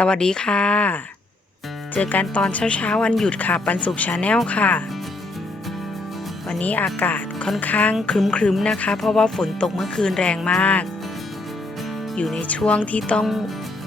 สวัสดีค่ะ เจอกันตอนเช้าๆวันหยุดค่ะ ปันสุขชาแนลค่ะ วันนี้อากาศค่อนข้างครึ้มๆนะคะ เพราะว่าฝนตกเมื่อคืนแรงมาก อยู่ในช่วงที่ต้อง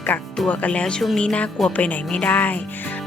กักตัวกันแล้วช่วงนี้น่ากลัวไปไหนไม่ได้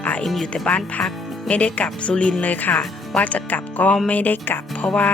อ่าเอ็มอยู่แต่บ้านพักไม่ได้กลับสุรินเลยค่ะ ว่าจะกลับก็ไม่ได้กลับ เพราะว่า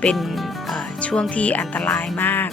เป็นช่วงที่อันตรายมาก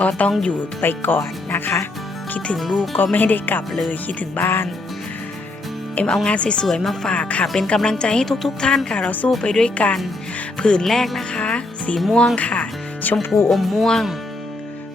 ก็ต้องอยู่ไปก่อนนะคะ คิดถึงลูกก็ไม่ได้กลับเลยคิดถึงบ้าน เอ็มเอางานสวยๆมาฝากค่ะ เป็นกำลังใจให้ทุก ๆทท่านค่ะ เราสู้ไปด้วยกัน ผืนแรกนะคะ สีม่วงค่ะ ชมพูอมม่วง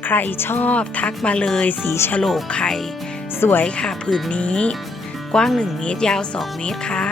ใครชอบทักมาเลยสีฉโลกไข่สวยค่ะผืนนี้ กว้าง 1 เมตรยาว 2 เมตรค่ะ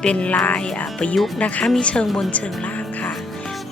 เป็นลายประยุกต์นะคะ มีเชิงบนเชิงล่างค่ะ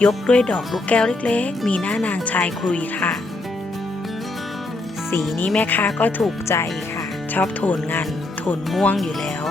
ยกด้วยดอกลูกแก้วเล็ก ๆ มีหน้านางชายครุยค่ะ สีนี้แม่ค้าก็ถูกใจค่ะ ชอบโทนงานโทนม่วงอยู่แล้ว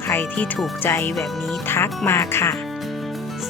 ใครที่ถูกใจแบบนี้ทักมาค่ะ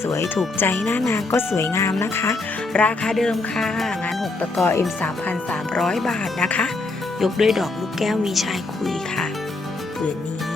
สวยถูกใจหน้านางก็สวยงามนะคะ ราคาเดิมค่ะ งาน 6 ตะกอ M 3,300 บาทนะคะ ยกด้วยดอกลูกแก้วมีชายคุยค่ะผืนนี้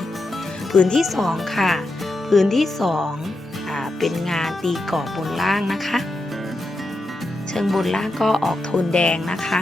ผืนที่ 2 ค่ะ ผืนที่2อ่าเป็นงานตีกรอบบนล่างนะคะ เชิงบนล่างก็ออกโทนแดงนะคะ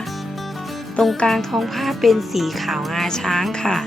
ตรงกลางท้องผ้าเป็นสีขาวงาช้างค่ะ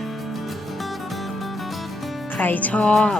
ใครชอบ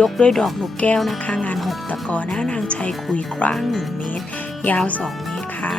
ยกด้วยดอกนกแก้วนะคะ งานหกตะกอหน้านางชัยคุยกว้าง 1 เมตร ยาว 2 เมตรค่ะ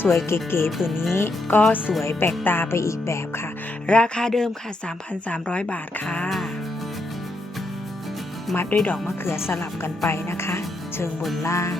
สวยๆ เก๋ๆผืนนี้ก็สวยแปลกตาไปอีกแบบค่ะ ราคาเดิมค่ะ 3,300 บาทค่ะ มัดด้วยดอกมะเขือสลับกันไปนะคะ เชิงบนล่าง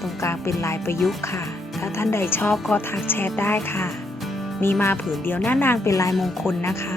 ตรงกลางเป็นลายประยุกต์ค่ะ ถ้าท่านใดชอบก็ทักแชทได้ค่ะ มีมาผืนเดียวหน้านางเป็นลายมงคลนะคะ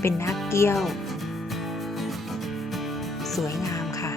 เป็นนักเกี้ยว สวยงามค่ะ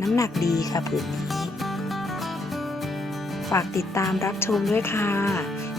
น้ำหนักดีค่ะผืนนี้ ฝากติดตามรับชมด้วยค่ะ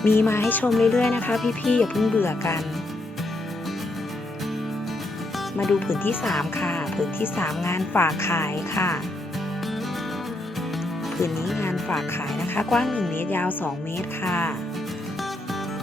มีมาให้ชมเรื่อยๆนะคะ พี่ๆอย่าเพิ่งเบื่อกันมาดูผืนที่ 3 ค่ะ ผืนที่ 3 งานฝากขายค่ะ ผืนนี้งานฝากขายนะคะ กว้าง1เมตรยาว 2 เมตรค่ะ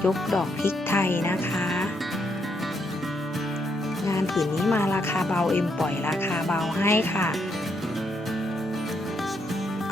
ยกดอกพริกไทยนะคะ งานผืนนี้มาราคาเบาเอ็มปล่อยราคาเบาให้ค่ะ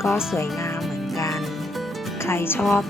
ก็สวยงามเหมือนกัน ใครชอบ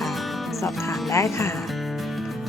อสอบถามได้ค่ะ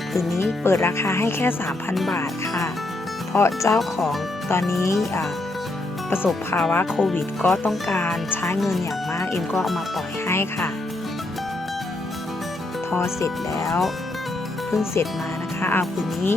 ผืนนี้เปิดราคาให้แค่ 3,000 บาทค่ะ เพราะเจ้าของตอนนี้อ่า ประสบภาวะโควิด ก็ต้องการใช้เงินอย่างมากเอ็มก็เอามาปล่อยให้ค่ะ ทอเสร็จแล้วเพิ่งเสร็จมานะคะเอาผืนนี้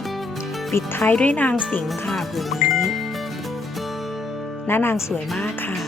ปิดท้ายด้วยนางสิงห์ค่ะผืนนี้หน้านางสวยมากค่ะ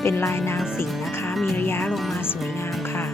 เป็นลายนางสิงห์นะคะ มีระยะลงมาสวยงามค่ะ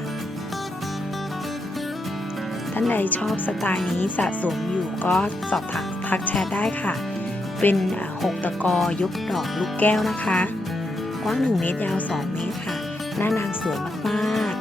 ท่านใดชอบสไตล์นี้สะสมอยู่ก็สอบถามทักแชทได้ค่ะ เป็นหกตะกอยกดอกลูกแก้วนะคะ กว้าง 1 เมตรยาว 2 เมตรค่ะ หน้านางสวยมาก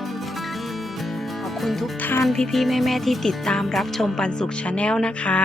ๆ ขอบคุณทุกท่านพี่ๆ แม่ ๆ ที่ติดตามรับชมปันสุขชาแนลนะคะ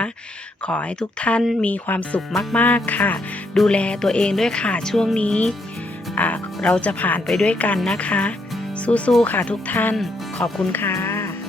ขอให้ทุกท่านมีความสุขมากๆค่ะ ดูแลตัวเองด้วยค่ะช่วงนี้ เราจะผ่านไปด้วยกันนะคะ สู้ๆ ค่ะทุกท่าน ขอบคุณค่ะ